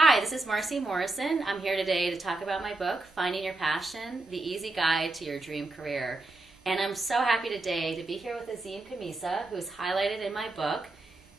Hi, this is Marcy Morrison. I'm here today to talk about my book, Finding Your Passion The Easy Guide to Your Dream Career. And I'm so happy today to be here with Azim Khamisa, who's highlighted in my book.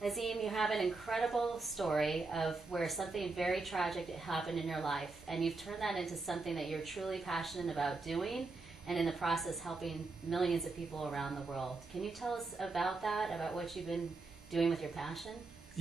Azim, you have an incredible story of where something very tragic happened in your life, and you've turned that into something that you're truly passionate about doing, and in the process, helping millions of people around the world. Can you tell us about that, about what you've been doing with your passion?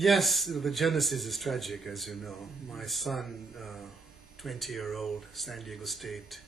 Yes, the genesis is tragic, as you know. My son, 20 uh, year old San Diego State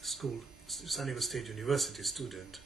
School, San Diego State University student,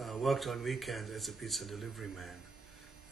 uh, worked on weekends as a pizza delivery man.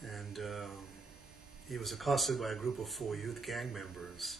And uh, he was accosted by a group of four youth gang members.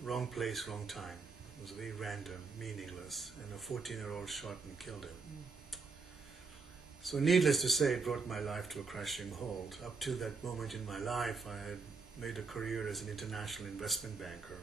Wrong place, wrong time. It was very random, meaningless, and a 14 year old shot and killed him. Mm. So, needless to say, it brought my life to a crashing halt. Up to that moment in my life, I had made a career as an international investment banker.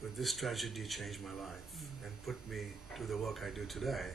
But this tragedy changed my life mm. and put me to the work I do today,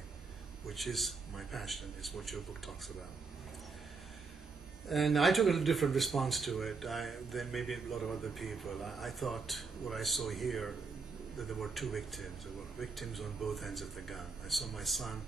which is my passion, is what your book talks about. And I took a little different response to it I, than maybe a lot of other people. I, I thought what I saw here, that there were two victims. There were victims on both ends of the gun. I saw my son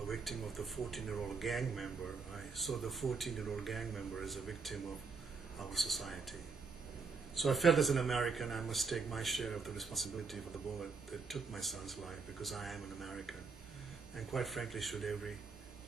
a victim of the 14-year-old gang member. I saw the 14-year-old gang member as a victim of our society. So I felt as an American I must take my share of the responsibility for the bullet that took my son's life because I am an American. And quite frankly, should every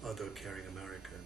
other caring American.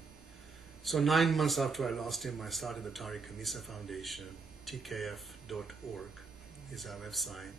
So nine months after I lost him, I started the Tariq Khamisa Foundation, tkf.org is our website.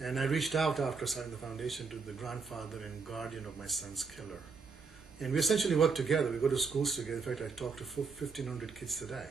And I reached out after starting the foundation to the grandfather and guardian of my son's killer. And we essentially work together. We go to schools together. In fact, I talk to 1,500 kids today.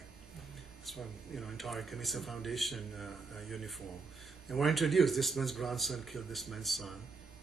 So I'm, you know, in Tariq Foundation uh, uh, uniform. And we're introduced. This man's grandson killed this man's son.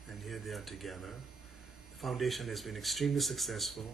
And here they are together. The foundation has been extremely successful.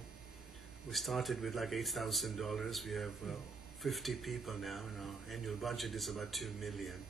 We started with like $8,000. We have uh, 50 people now, and our annual budget is about 2 million.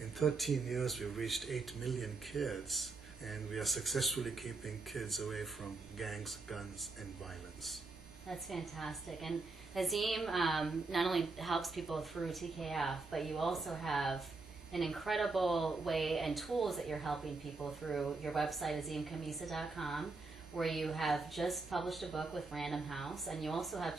In 13 years, we've reached 8 million kids, and we are successfully keeping kids away from gangs, guns, and violence. That's fantastic. And Azim um, not only helps people through TKF, but you also have an incredible way and tools that you're helping people through your website, azimkhamisa.com, where you have just published a book with Random House, and you also have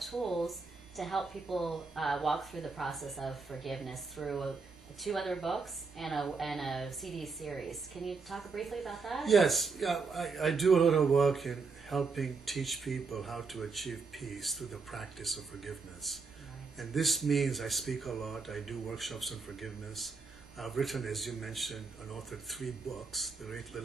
tools to help people uh, walk through the process of forgiveness through a, two other books and a, and a CD series. Can you talk briefly about that? Yes, yeah, I, I do a lot of work in helping teach people how to achieve peace through the practice of forgiveness. Right. And this means I speak a lot, I do workshops on forgiveness. I've written, as you mentioned, and authored three books. The, the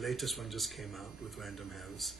latest one just came out with Random House.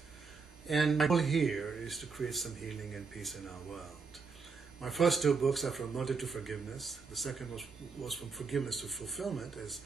And my goal here is to create some healing and peace in our world. My first two books are from Murder to Forgiveness. The second was, was from Forgiveness to Fulfillment, as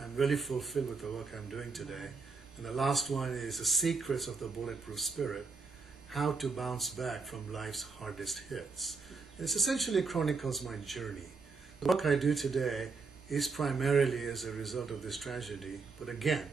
I'm really fulfilled with the work I'm doing today. And the last one is The Secrets of the Bulletproof Spirit, How to Bounce Back from Life's Hardest Hits. And it essentially chronicles my journey. The work I do today is primarily as a result of this tragedy, but again,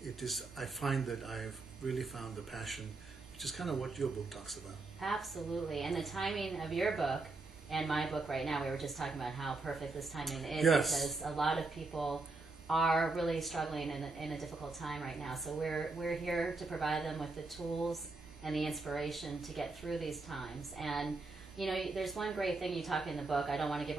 it is, I find that I've really found the passion which is kind of what your book talks about. Absolutely. And the timing of your book and my book right now, we were just talking about how perfect this timing is yes. because a lot of people are really struggling in a, in a difficult time right now. So we're, we're here to provide them with the tools and the inspiration to get through these times. And, you know, there's one great thing you talk in the book. I don't want to give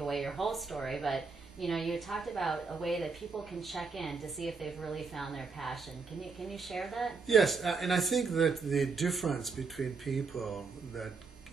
away your whole story, but you know, you talked about a way that people can check in to see if they've really found their passion. Can you can you share that? Yes, uh, and I think that the difference between people that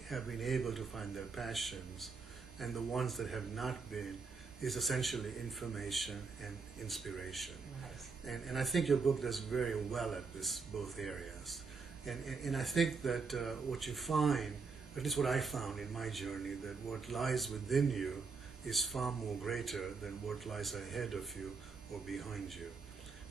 have been able to find their passions and the ones that have not been is essentially information and inspiration. Right. And, and I think your book does very well at this both areas. And, and, and I think that uh, what you find, at least what I found in my journey, that what lies within you is far more greater than what lies ahead of you or behind you.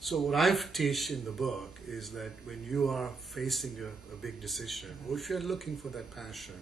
So what I've teach in the book is that when you are facing a, a big decision, or if you're looking for that passion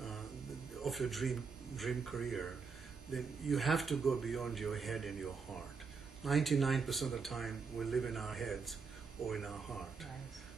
uh, of your dream dream career, then you have to go beyond your head and your heart. 99% of the time we live in our heads or in our heart. Right.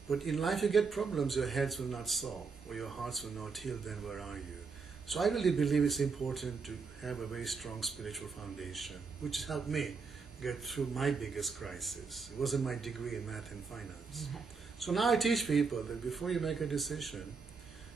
But in life you get problems your heads will not solve or your hearts will not heal, then where are you? So I really believe it's important to have a very strong spiritual foundation, which helped me get through my biggest crisis. It wasn't my degree in math and finance. Mm-hmm. So now I teach people that before you make a decision,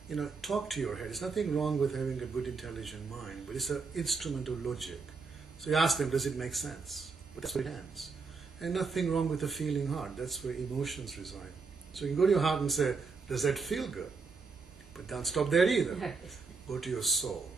you know, talk to your head. There's nothing wrong with having a good, intelligent mind, but it's an instrument of logic. So you ask them, does it make sense? But that's where it ends. And nothing wrong with a feeling heart. That's where emotions reside. So you can go to your heart and say, does that feel good? But don't stop there either. Go to your soul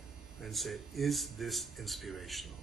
and say, is this inspirational?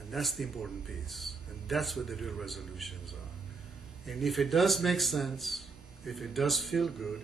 And that's the important piece. And that's where the real resolutions are. And if it does make sense, if it does feel good,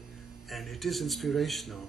and it is inspirational,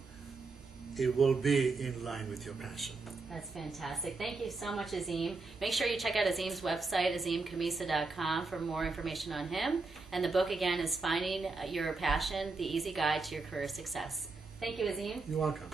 it will be in line with your passion. That's fantastic. Thank you so much, Azim. Make sure you check out Azim's website, azimkhamisa.com, for more information on him. And the book, again, is Finding Your Passion The Easy Guide to Your Career Success. Thank you, Azim. You're welcome.